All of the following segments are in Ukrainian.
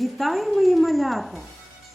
Вітаю, мої малята!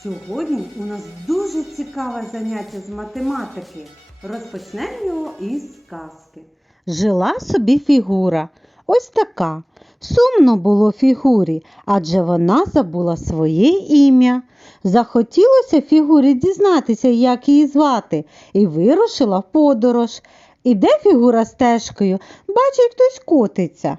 Сьогодні у нас дуже цікаве заняття з математики. Розпочнемо його із сказки. Жила собі фігура, ось така. Сумно було фігурі, адже вона забула своє ім'я. Захотілося фігурі дізнатися, як її звати, і вирушила в подорож. Іде фігура стежкою, бачить, хтось котиться.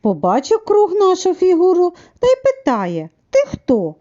Побачив круг нашу фігуру та й питає Ти хто?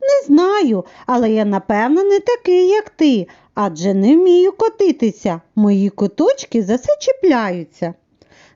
Не знаю, але я напевно не такий, як ти, адже не вмію котитися. Мої куточки за чіпляються.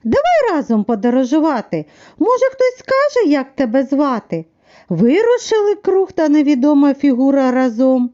Давай разом подорожувати. Може, хтось скаже, як тебе звати. Вирушили круг та невідома фігура разом.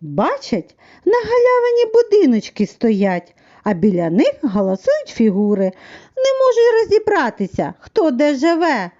Бачать, на галявині будиночки стоять, а біля них галасують фігури. Не можуть розібратися, хто де живе.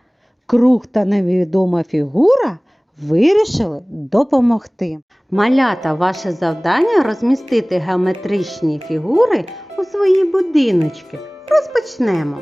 Круг та невідома фігура вирішили допомогти. Малята, ваше завдання розмістити геометричні фігури у свої будиночки. Розпочнемо.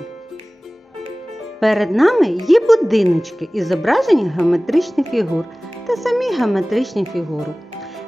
Перед нами є будиночки і зображені геометричних фігур та самі геометричні фігури.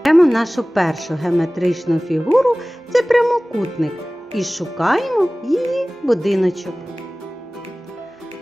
Беремо нашу першу геометричну фігуру це прямокутник і шукаємо її будиночок.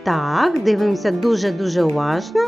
Так, дивимося дуже-дуже уважно.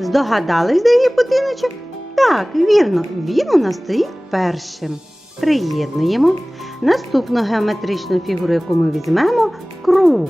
Здогадались, де є будиночок? Так, вірно, він у нас стоїть першим. Приєднуємо. Наступну геометричну фігуру, яку ми візьмемо, круг.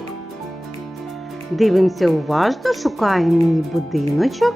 Дивимося уважно, шукаємо її будиночок.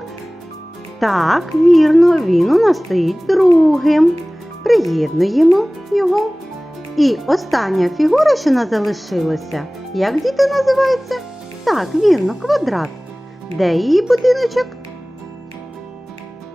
Так, вірно, він у нас стоїть другим. Приєднуємо його. І остання фігура, що нас залишилася, як діти називається? Так, вірно, квадрат. Де її будиночок?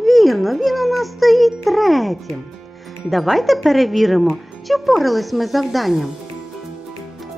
Вірно, він у нас стоїть третім. Давайте перевіримо, чи впорались ми завданням.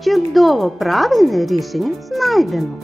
Чудово, правильне рішення знайдено.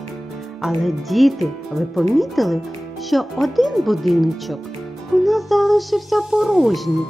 Але діти, ви помітили, що один будиночок у нас залишився порожній.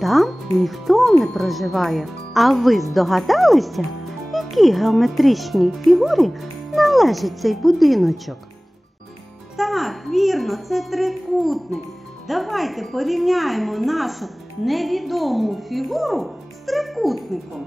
Там ніхто не проживає. А ви здогадалися, які геометричній фігурі належить цей будиночок? Так, вірно, це трикутник. Давайте порівняємо нашу невідому фігуру з трикутником.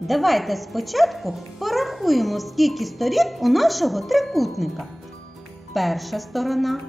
Давайте спочатку порахуємо, скільки сторін у нашого трикутника. Перша сторона,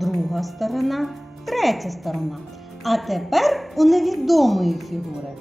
друга сторона, третя сторона. А тепер у невідомої фігури.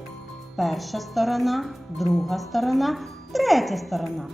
Перша сторона, друга сторона, третя сторона.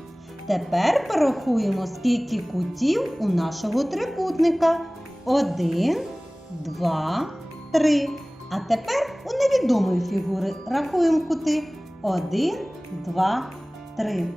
Тепер порахуємо, скільки кутів у нашого трикутника. Один, два, три. А тепер у невідомої фігури рахуємо кути. Один, два, три.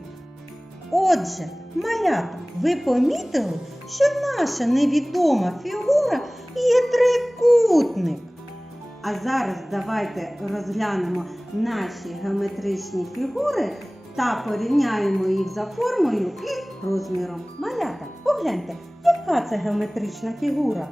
Отже, малята, ви помітили, що наша невідома фігура є трикутник. А зараз давайте розглянемо наші геометричні фігури та порівняємо їх за формою і розміром. Малята, погляньте, яка це геометрична фігура?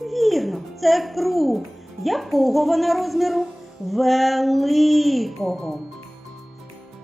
Вірно, це круг. Якого вона розміру? Великого.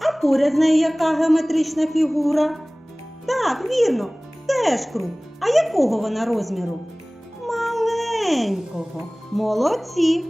А поряд з нею яка геометрична фігура? Так, вірно, теж круг. А якого вона розміру? Маленького. Молодці.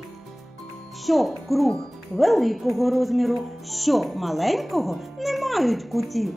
Що круг великого розміру, що маленького не мають кутів.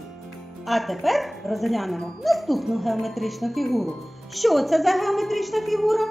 А тепер розглянемо наступну геометричну фігуру. Що це за геометрична фігура?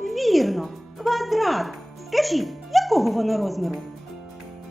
Вірно, квадрат. Скажіть, якого воно розміру?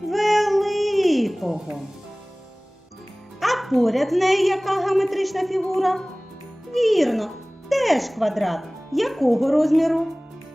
Великого. А поряд з нею яка геометрична фігура? Вірно, теж квадрат. Якого розміру?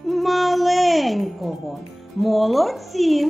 Маленького. Молодці.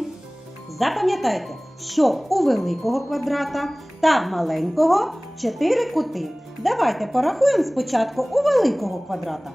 Запам'ятайте, що у великого квадрата та маленького чотири кути. Давайте порахуємо спочатку у великого квадрата.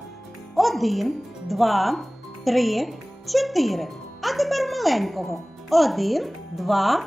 Один, два, три, чотири. А тепер маленького. Один, два,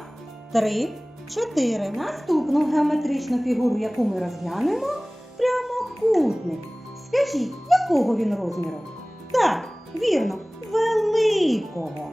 три, чотири. Наступну геометричну фігуру, яку ми розглянемо, прямокутник. Скажіть, якого він розміру? Так, вірно, великого.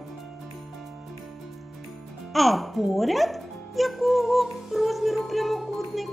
А поряд якого розміру прямокутник?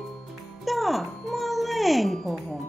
Так, маленького.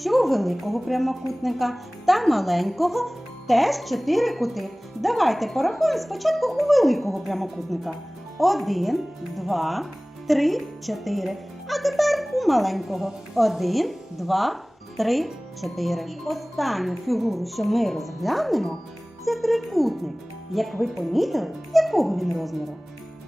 Що у великого прямокутника та маленького теж чотири кути. Давайте порахуємо спочатку у великого прямокутника. Один, два, три, чотири. А тепер у маленького. Один, два, три, чотири. І останню фігуру, що ми розглянемо, це трикутник. Як ви помітили, якого він розміру?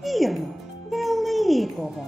Вірно, великого.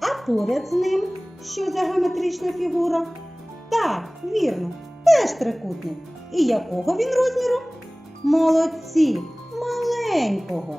А поряд з ним що за геометрична фігура? Так, вірно, теж трикутник. І якого він розміру? Молодці, маленького.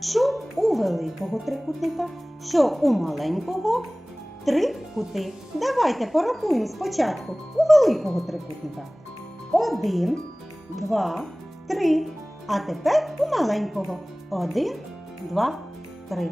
Що у великого трикутника, що у маленького три кути. Давайте порахуємо спочатку у великого трикутника. Один, два, три. А тепер у маленького. Один, два, три.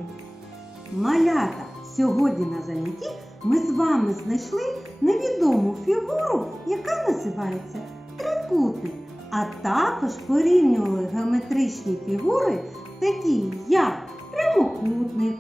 Малята, сьогодні на занятті ми з вами знайшли невідому фігуру, яка називається трикутник. А також порівнювали геометричні фігури, такі як прямокутник,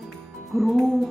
круг,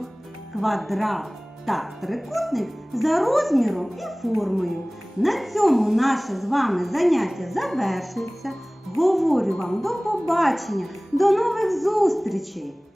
квадрат та трикутник за розміром і формою. На цьому наше з вами заняття завершується. Говорю вам до побачення, до нових зустрічей!